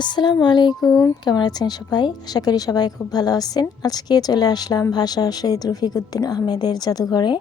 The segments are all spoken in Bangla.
আসসালামু আলাইকুম। কেমন আছেন সবাই? আশা করি সবাই খুব ভালো আছেন। আজকে চলে আসলাম ভাষা শহীদ রফিকুদ্দিন আহমেদের জাদুঘরে।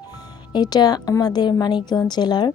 এটা আমাদের মানিকগঞ্জ জেলার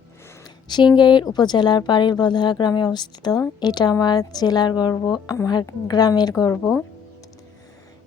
সিংগাইর উপজেলার পাড়ির বধরা গ্রামে অবস্থিত। এটা আমার জেলার গর্ব, আমার গ্রামের গর্ব।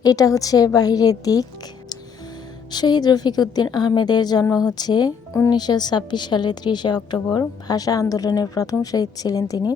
এটা হচ্ছে বাহিরের দিক। শহীদ রফিকুদ্দিন আহমেদের জন্ম হচ্ছে উনিশশো ছাব্বিশ সালে ত্রিশে অক্টোবর। ভাষা আন্দোলনের প্রথম শহীদ ছিলেন তিনি।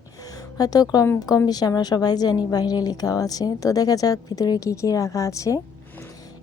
হয়তো কম কম বেশি আমরা সবাই জানি বাইরে লেখাও আছে। তো দেখা যাক ভিতরে কি কি রাখা আছে।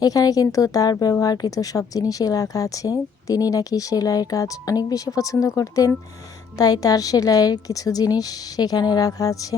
এখানে কিন্তু তার ব্যবহারকৃত সব জিনিসই রাখা আছে। তিনি নাকি সেলাইয়ের কাজ অনেক বেশি পছন্দ করতেন, তাই তার সেলাইয়ের কিছু জিনিস সেখানে রাখা আছে।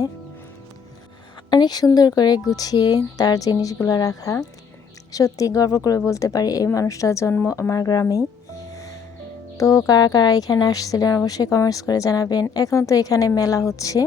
অনেক সুন্দর করে গুছিয়ে তার জিনিসগুলো রাখা। সত্যি গর্ব করে বলতে পারি, এই মানুষটার জন্ম আমার গ্রামেই। তো কারা কারা এখানে আসছিলেন অবশ্যই কমেন্টস করে জানাবেন। এখন তো এখানে মেলা হচ্ছে।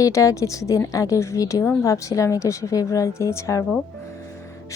এইটা কিছুদিন আগের ভিডিও ভাবছিলাম একুশে ফেব্রুয়ারিতেই ছাড়বো।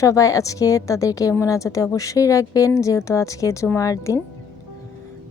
সবাই আজকে তাদেরকে মোনাজাতে অবশ্যই রাখবেন, যেহেতু আজকে জুমার দিন।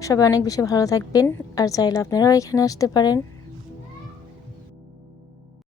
সবাই অনেক বেশি ভালো থাকবেন, আর চাইলে আপনারাও এখানে আসতে পারেন।